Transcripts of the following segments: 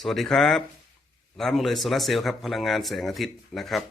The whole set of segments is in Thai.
สวัสดีครับ ร้านมังเลยโซลาเซลล์ครับพลังงานแสงอาทิตย์นะครับ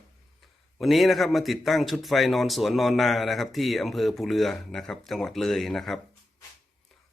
วันนี้นะครับมาติดตั้งชุดไฟนอนสวนนอนนานะครับ ที่อำเภอภูเรือนะครับ จังหวัดเลยนะครับ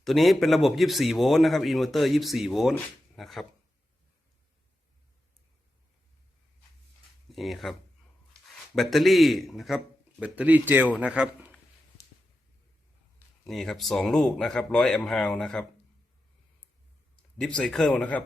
ตัวนี้เป็นระบบ 24 โวลต์นะครับอินเวอร์เตอร์ 24 โวลต์นะครับนี่ครับ แบตเตอรี่นะครับ แบตเตอรี่เจลนะครับ นี่ครับสองลูกนะครับร้อยแอมป์ฮาวนะครับดิฟไซเคิลนะครับ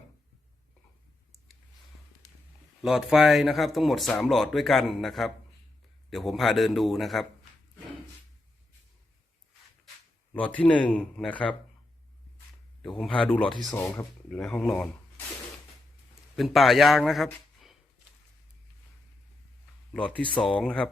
หลอดไฟนะครับทั้งหมด 3 หลอดด้วยกันนะครับ เดี๋ยวผมพาเดินดูนะครับ หลอดที่1นะครับ เดี๋ยวผมพาดูหลอดที่ 2 ครับ อยู่ในห้องนอน เป็นป่ายางนะครับ หลอดที่2นะครับ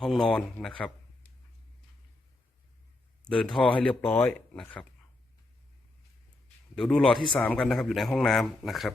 ห้องนอนนะครับ เดินท่อให้เรียบร้อยนะครับ เดี๋ยวดูหลอดที่ 3 กันนะครับ อยู่ในห้องน้ำนะครับ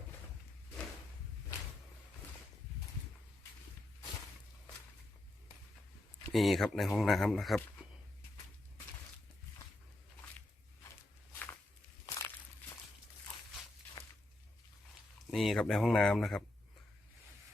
นี่ครับในห้องน้ำนะครับ นี่ครับในห้องน้ำนะครับ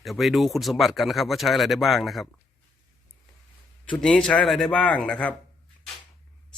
เดี๋ยวไปดูคุณสมบัติกันนะครับ ว่าใช้อะไรได้บ้างนะครับ ชุดนี้ใช้อะไรได้บ้างนะครับ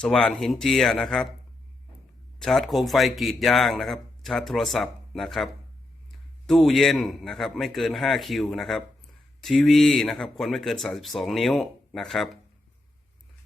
สว่านหินเจียนะครับ ชาร์จโคมไฟกรีดยางนะครับ ชาร์จโทรศัพท์นะครับ ตู้เย็นนะครับ ไม่เกิน 5 คิวนะครับ ทีวีนะครับ ควรไม่เกิน 32 นิ้วนะครับ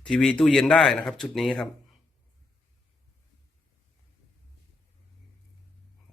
ทีวีตู้เย็นได้นะครับ ชุดนี้ครับ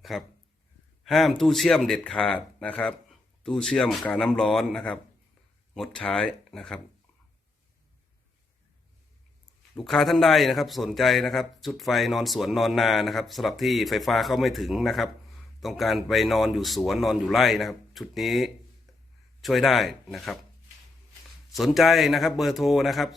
ครับ ห้ามตู้เชื่อมเด็ดขาดนะครับ ตู้เชื่อมกาน้ำร้อนนะครับ งดใช้นะครับ ลูกค้าท่านใดนะครับ สนใจนะครับ ชุดไฟนอนสวนนอนนานะครับสำหรับที่ไฟฟ้าเข้าไม่ถึงนะครับ ต้องการไปนอนอยู่สวนนอนอยู่ไร่นะครับ ชุดนี้ ช่วยได้นะครับ สนใจนะครับเบอร์โทรนะครับ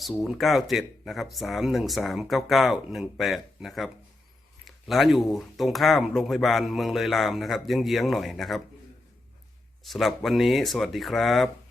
097 นะครับ 313 9918 นะครับ ร้านอยู่ตรงข้ามโรงพยาบาลเมืองเลยรามนะครับเยื้องๆหน่อยนะครับสำหรับวันนี้สวัสดีครับ